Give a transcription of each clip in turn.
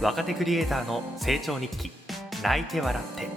若手クリエイターの成長日記泣いて笑って。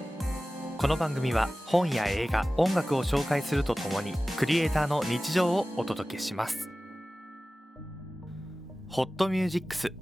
この番組は本や映画音楽を紹介するとともにクリエイターの日常をお届けします。ホットミュージックス。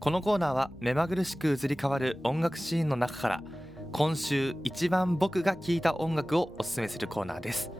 このコーナーは目まぐるしく移り変わる音楽シーンの中から今週一番僕が聴いた音楽をおすすめするコーナーです。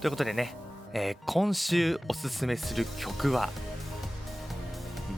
ということでね、えー今週おすすめする曲は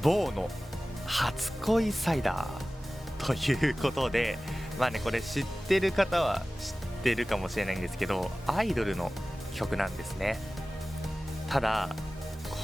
某の初恋サイダー。ということでまあねこれ知ってる方は知ってるかもしれないんですけどアイドルの曲なんですね。ただ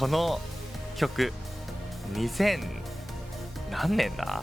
この曲2000何年だ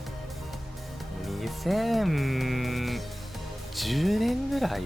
？2010年ぐらい？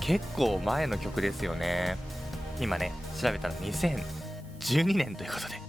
結構前の曲ですよね。今ね調べたら2012年ということで。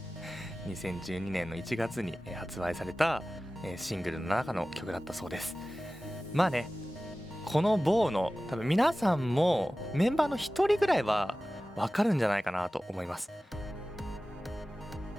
2012年の1月に発売されたシングルの中の曲だったそうです。まあねこの某の多分皆さんもメンバーの1人ぐらいはわかるんじゃないかなと思います。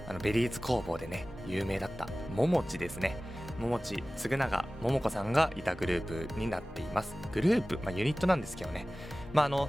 あのベリーズ工房でね有名だったももちですね。ももち嗣永桃子さんがいたグループになっています。グループ、まあ、ユニットなんですけどね。まああの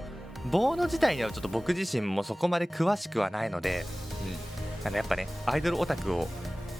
ボーノ自体にはちょっと僕自身もそこまで詳しくはないので、あのやっぱねアイドルオタクを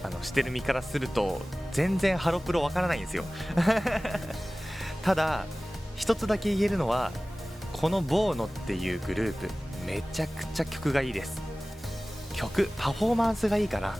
あのしてる身からすると全然ハロプロわからないんですよ。ただ一つだけ言えるのはこのボーノっていうグループめちゃくちゃ曲がいいです。曲パフォーマンスがいいかな。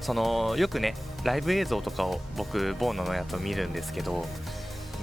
そのよくねライブ映像とかを僕ボーノのやつを見るんですけど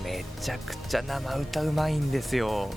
めちゃくちゃ生歌うまいんですよ。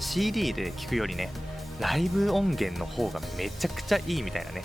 CD で聴くよりねライブ音源の方がめちゃくちゃいいみたいなね。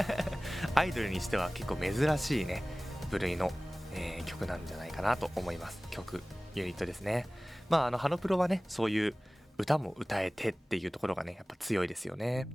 アイドルにしては結構珍しいね部類の、えー曲なんじゃないかなと思います。曲ユニットですね。まああのハロプロはねそういう歌も歌えてっていうところがねやっぱ強いですよね。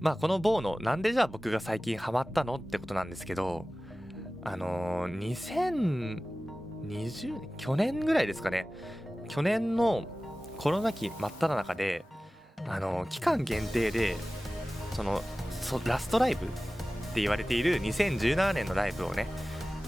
まあこの某のなんでじゃあ僕が最近ハマったのってことなんですけどあのー2020去年ぐらいですかね。去年のコロナ期真っ只中であの期間限定でそのそラストライブって言われている2017年のライブをね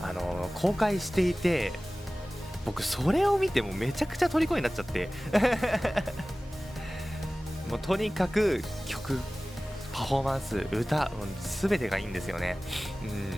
あの公開していて僕それを見てもめちゃくちゃ虜になっちゃって。もうとにかく曲パフォーマンス歌全てがいいんですよね。うん。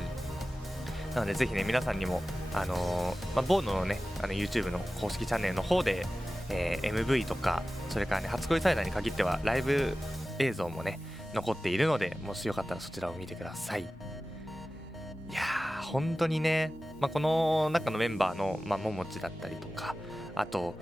なのでぜひね皆さんにもあのーまあ、ボーノのねあの YouTube の公式チャンネルの方で、えー MV とかそれからね初恋サイダーに限ってはライブ映像もね残っているのでもしよかったらそちらを見てください。いやー本当にね、まあ、この中のメンバーの、まあ、ももちだったりとかあと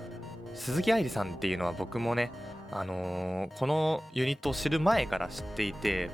鈴木愛理さんっていうのは僕もね、あのーこのユニットを知る前から知っていてっ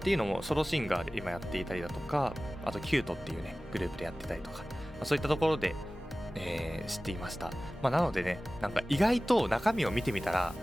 ていうのもソロシンガーで今やっていたりだとかあとキュートっていうねグループでやってたりとか、まあそういったところで、えー知っていました、まあ、なのでねなんか意外と中身を見てみたら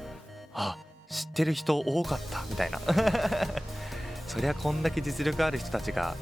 あ知ってる人多かったみたいな。そりゃこんだけ実力ある人たちが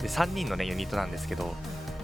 で3人のねユニットなんですけど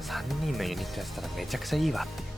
3人のユニットやってたらめちゃくちゃいいわっていう。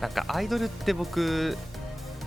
なんかアイドルって僕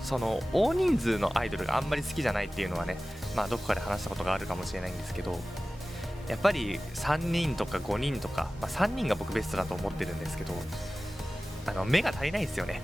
その大人数のアイドルがあんまり好きじゃないっていうのはねまあどこかで話したことがあるかもしれないんですけどやっぱり3人とか5人とか、まあ、3人が僕ベストだと思ってるんですけどあの目が足りないんですよね。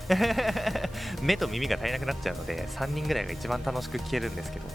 目と耳が足りなくなっちゃうので3人ぐらいが一番楽しく聴けるんですけど、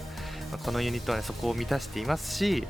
まあこのユニットはねそこを満たしていますし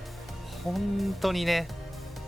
本当にね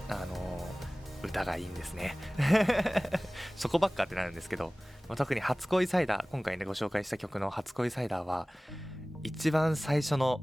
あの歌がいいんですね。そこばっかってなるんですけど、特に初恋サイダー今回ねご紹介した曲の初恋サイダーは一番最初の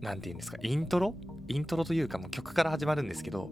何て言うんですかイントロ？イントロというかもう曲から始まるんですけど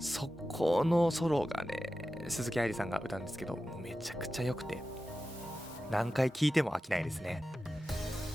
そこのソロがね鈴木愛理さんが歌うんですけどめちゃくちゃ良くて何回聴いても飽きないですね。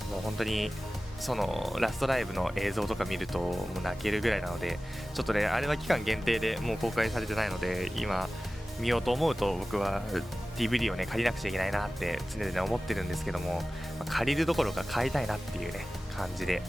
もう本当にそのラストライブの映像とか見るともう泣けるぐらいなのでちょっとねあれは期間限定でもう公開されてないので今見ようと思うと僕は DVD をね借りなくちゃいけないなって常々思ってるんですけども、ま借りるどころか買いたいなっていうね感じで、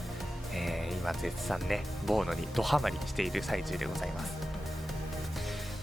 えー今絶賛ねボーノにドハマりしている最中でございます。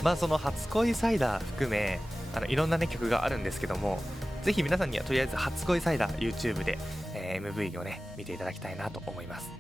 まあその初恋サイダー含めあのいろんなね曲があるんですけどもぜひ皆さんにはとりあえず初恋サイダー YouTube で、えー MV をね見ていただきたいなと思います。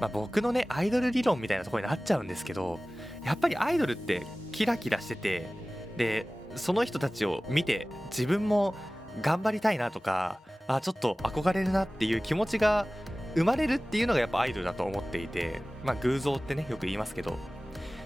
まあ、僕のねアイドル理論みたいなところになっちゃうんですけどやっぱりアイドルってキラキラしててでその人たちを見て自分も頑張りたいなとかあちょっと憧れるなっていう気持ちが生まれるっていうのがやっぱアイドルだと思っていてまあ偶像ってねよく言いますけど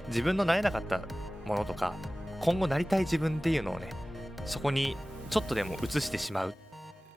自分のなれなかったものとか今後なりたい自分っていうのをねそこにちょっとでも映してしまう。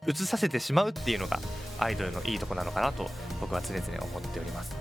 映させてしまうっていうのがアイドルのいいとこなのかなと僕は常々思っております。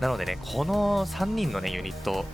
なのでねこの3人のねユニット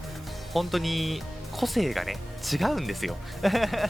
本当に個性がね違うんですよ。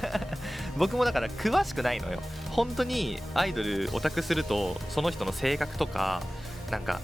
僕もだから詳しくないのよ。本当にアイドルオタクするとその人の性格とかなんか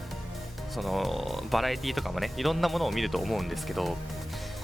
そのバラエティーとかもねいろんなものを見ると思うんですけど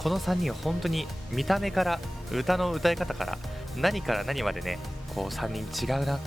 この3人は本当に見た目から歌の歌い方から何から何までねこう3人違うなっ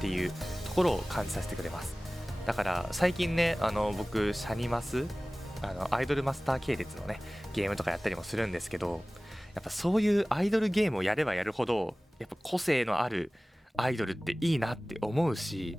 ていうところを感じさせてくれます。だから最近ねあの僕シャニマスあのアイドルマスター系列のねゲームとかやったりもするんですけどやっぱそういうアイドルゲームをやればやるほどやっぱ個性のあるアイドルっていいなって思うし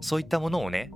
そういったものをね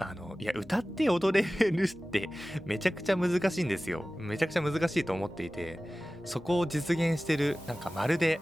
あのいや歌って踊れるってめちゃくちゃ難しいんですよ。めちゃくちゃ難しいと思っていてそこを実現してるなんかまるで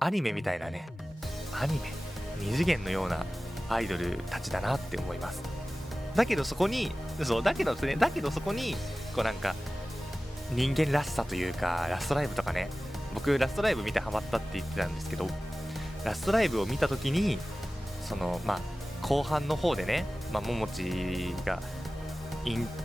アニメみたいなねアニメ二次元のようなアイドルたちだなって思います。だけどそこにそうだけどですねだけどそこにこうなんか人間らしさというかラストライブとかね僕ラストライブ見てハマったって言ってたんですけどラストライブを見た時にそのまあ後半の方でね、まあ、ももちが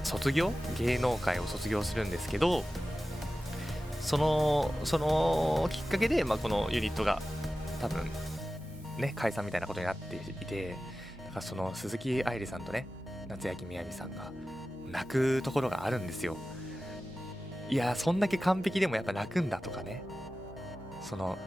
卒業？芸能界を卒業するんですけどそのそのきっかけで、まあ、このユニットが多分ね解散みたいなことになっていてだからその鈴木愛理さんとね夏焼みやびさんが泣くところがあるんですよ。いやそんだけ完璧でもやっぱ泣くんだとかねその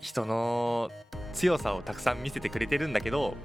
人の強さをたくさん見せてくれてるんだけど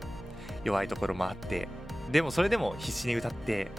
弱いところもあってでもそれでも必死に歌って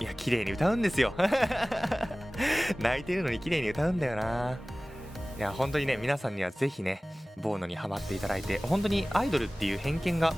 いや綺麗に歌うんですよ。泣いてるのに綺麗に歌うんだよな。いや本当にね皆さんにはぜひねボーノにハマっていただいて本当にアイドルっていう偏見が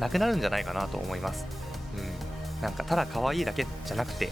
なくなるんじゃないかなと思います。うん。なんかただ可愛いだけじゃなくて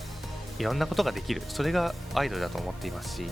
いろんなことができる。それがアイドルだと思っていますし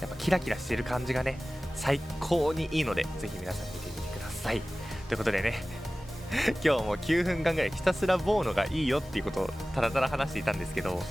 やっぱキラキラしてる感じがね最高にいいのでぜひ皆さん見てみてください。ということでね 今日も9分間ぐらいひたすらボーノがいいよっていうことをたらたら話していたんですけど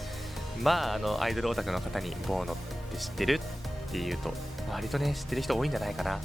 まああのアイドルオタクの方にボーノって知ってるっていうと割とね知ってる人多いんじゃないかな、うん、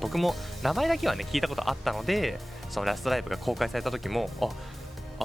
僕も名前だけはね聞いたことあったのでそのラストライブが公開された時もあ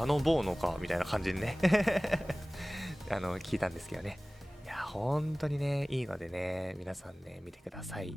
あのボーノかみたいな感じでね。あの聞いたんですけどね。本当にねいいのでね皆さんね見てください。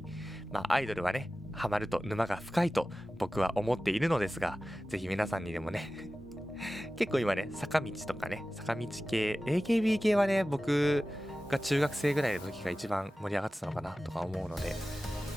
まあアイドルはねハマると沼が深いと僕は思っているのですがぜひ皆さんにでもね 結構今ね坂道とかね坂道系 AKB 系はね僕が中学生ぐらいの時が一番盛り上がってたのかなとか思うので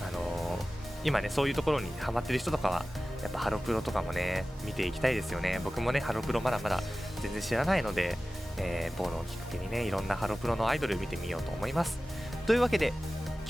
あのー、今ねそういうところにハマってる人とかはやっぱハロプロとかもね見ていきたいですよね。僕もねハロプロまだまだ全然知らないのでえー、ボーノをきっかけにねいろんなハロプロのアイドル見てみようと思います。というわけで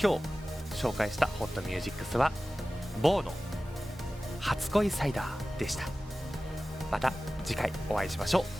今日紹介したホットミュージックスはボーノ初恋サイダーでした。また次回お会いしましょう。